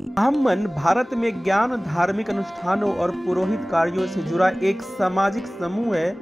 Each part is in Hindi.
ब्राह्मण भारत में ज्ञान, धार्मिक अनुष्ठानों और पुरोहित कार्यों से जुड़ा एक सामाजिक समूह है।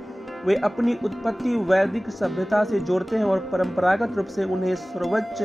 वे अपनी उत्पत्ति वैदिक सभ्यता से जोड़ते हैं और परंपरागत रूप से उन्हें सर्वोच्च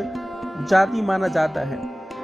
जाति माना जाता है।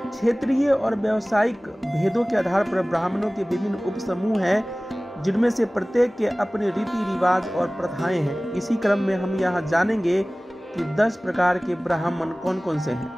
क्षेत्रीय और व्यावसायिक भेदों के आधार पर ब्राह्मणों के विभिन्न उप समूह हैं, जिनमें से प्रत्येक के अपने रीति रिवाज और प्रथाएँ हैं। इसी क्रम में हम यहाँ जानेंगे कि 10 प्रकार के ब्राह्मण कौन कौन से हैं।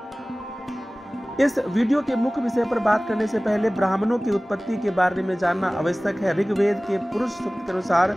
इस वीडियो के मुख्य विषय पर बात करने से पहले ब्राह्मणों की उत्पत्ति के बारे में जानना आवश्यक है। ऋग्वेद के पुरुष सूक्त के अनुसार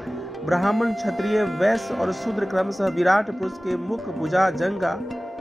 ब्राह्मण, क्षत्रिय, वैश्य और शूद्र क्रमशः विराट पुरुष के मुख, भुजा, जंगा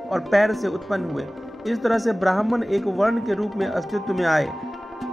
और पैर से उत्पन्न हुए। इस तरह से ब्राह्मण एक वर्ण के रूप में अस्तित्व में आए।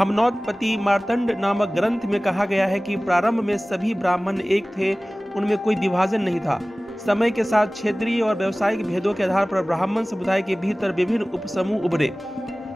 हमनौतपति मार्तंड नामक ग्रंथ में कहा गया है कि प्रारंभ में सभी ब्राह्मण एक थे, उनमें कोई विभाजन नहीं था। समय के साथ क्षेत्रीय और व्यावसायिक भेदों के आधार पर ब्राह्मण समुदाय के भीतर विभिन्न उपसमूह उभरे।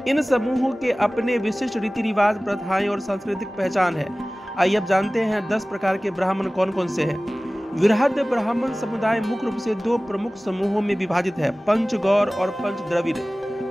इन समूहों के अपने विशिष्ट रीति रिवाज प्रथाएँ और सांस्कृतिक पहचान है। आइए अब जानते हैं दस प्रकार के ब्राह्मण कौन कौन से हैं। वृहद ब्राह्मण समुदाय मुख्य रूप से दो प्रमुख समूहों में विभाजित है पंच गौर और पंच द्रविड़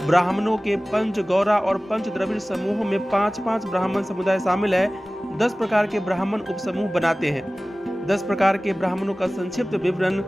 ब्राह्मणों के पंच गौरा और पंच द्रविड़ समूहों में पाँच पाँच ब्राह्मण समुदाय शामिल है। दस प्रकार के ब्राह्मण उपसमूह बनाते हैं। दस प्रकार के ब्राह्मणों का संक्षिप्त विवरण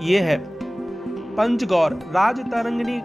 ये है। पंचगौर, राज तरंगिणी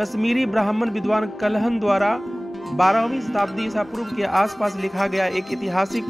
कश्मीरी ब्राह्मण विद्वान कलहन द्वारा बारहवीं शताब्दी ईसा पूर्व के आसपास लिखा गया एक ऐतिहासिक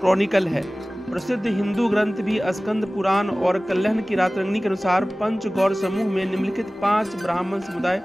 क्रॉनिकल है। प्रसिद्ध हिंदू ग्रंथ भी स्कंद पुराण और कल्याण की रातरंगनी के अनुसार पंच गौर समूह में निम्नलिखित पाँच ब्राह्मण समुदाय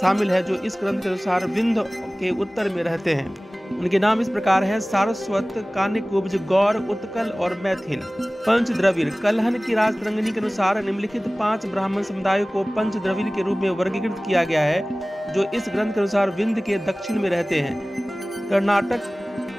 शामिल है, जो इस ग्रंथ के अनुसार विंध्य के उत्तर में रहते हैं। उनके नाम इस प्रकार है, सारस्वत, कान्यकुब्ज, गौर, उत्कल और मैथिल पंच द्रविड़ कलहन की राजतरंगिनी के अनुसार निम्नलिखित पाँच ब्राह्मण समुदायों को पंच द्रविड़ के रूप में वर्गीकृत किया गया है, जो इस ग्रंथ के अनुसार विंध्य के दक्षिण में रहते हैं। कर्नाटक,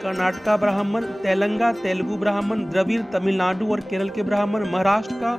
कर्नाटका ब्राह्मण, तेलंगा, तेलुगु ब्राह्मण, द्रविड़, तमिलनाडु और केरल के ब्राह्मण, महाराष्ट्र का,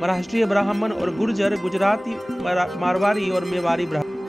महाराष्ट्रीय ब्राह्मण और गुर्जर, गुजराती मारवाड़ी और मेवाड़ी ब्राह्मण।